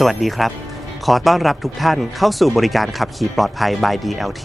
สวัสดีครับ ขอต้อนรับทุกท่านเข้าสู่บริการขับขี่ปลอดภัย by DLT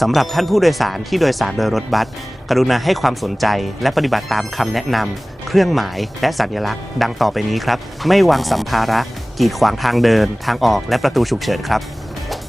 สำหรับท่านผู้โดยสารที่โดยสารโดยรถบัส กรุณาให้ความสนใจและปฏิบัติตามคำแนะนำเครื่องหมายและสัญลักษณ์ ดังต่อไปนี้ครับ ไม่วางสัมภาระ กีดขวางทางเดิน ทางออกและประตูฉุกเฉินครับ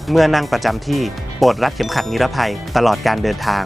เมื่อนั่งประจำที่โปรดรัดเข็มขัดนิรภัยตลอดการเดินทาง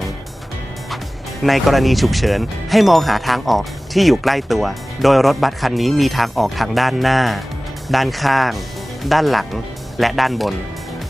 ในกรณีฉุกเฉินให้มองหาทางออกที่อยู่ใกล้ตัว โดยรถบัสคันนี้มีทางออกทางด้านหน้า ด้านข้าง ด้านหลัง และด้านบน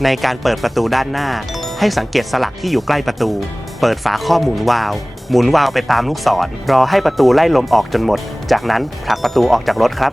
ในการเปิดประตูด้านหน้า ให้สังเกตสลักที่อยู่ใกล้ประตู เปิดฝาข้อหมุนวาล์วหมุนวาล์วไปตามลูกศร รอให้ประตูไล่ลมออกจนหมด จากนั้นผลักประตูออกจากรถครับ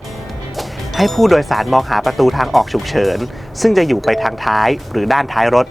ให้ผู้โดยสารมองหาประตูทางออกฉุกเฉิน ซึ่งจะอยู่ไปทางท้ายหรือด้านท้ายรถ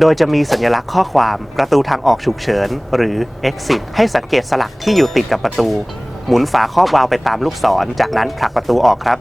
โดยจะมีสัญลักษณ์ข้อความประตูทางออกฉุกเฉิน หรือ exit ให้สังเกตสลักที่อยู่ติดกับประตู หมุนฝาครอบวาล์วไปตามลูกศร จากนั้นผลักประตูออกครับ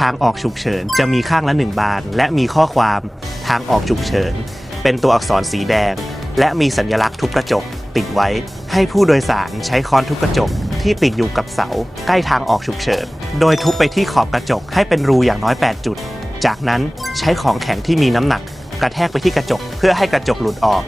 ทางออกฉุกเฉิน จะมีข้างละหนึ่งบาน และมีข้อความทางออกฉุกเฉิน เป็นตัวอักษรสีแดง และมีสัญลักษณ์ทุบกระจกติดไว้ ให้ผู้โดยสารใช้ค้อนทุบกระจกที่ติดอยู่กับเสาใกล้ทางออกฉุกเฉิน โดยทุบไปที่ขอบกระจกให้เป็นรูอย่างน้อย 8 จุด จากนั้นใช้ของแข็งที่มีน้ำหนัก กระแทกไปที่กระจกเพื่อให้กระจกหลุดออก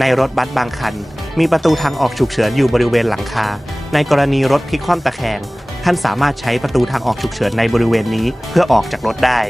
ในรถบัสบางคัน มีประตูทางออกฉุกเฉินอยู่บริเวณหลังคา ในกรณีรถพลิกคว่ำตะแคง ท่านสามารถใช้ประตูทางออกฉุกเฉินในบริเวณนี้เพื่อออกจากรถได้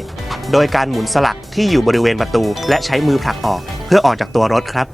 โดยการหมุนสลักที่อยู่บริเวณประตู และใช้มือผลักออกเพื่อออกจากตัวรถครับ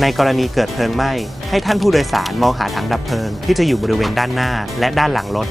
ในกรณีเกิดเพลิงไหม้ให้ท่านผู้โดยสารมองหาถังดับเพลิงที่จะอยู่บริเวณด้านหน้าและด้านหลังรถ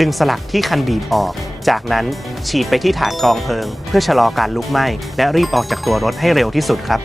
ดึงสลักที่คันบีบออก จากนั้นฉีดไปที่ฐานกองเพลิง เพื่อชะลอการลุกไหม้และรีบออกจากตัวรถให้เร็วที่สุดครับ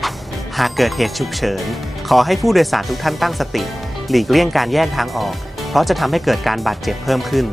หากเกิดเหตุฉุกเฉิน ขอให้ผู้โดยสารทุกท่านตั้งสติ หลีกเลี่ยงการแยกทางออก เพราะจะทำให้เกิดการบาดเจ็บเพิ่มขึ้น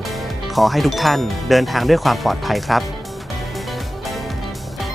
ขอให้ทุกท่านเดินทางด้วยความปลอดภัยครับ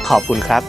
ขอบคุณครับ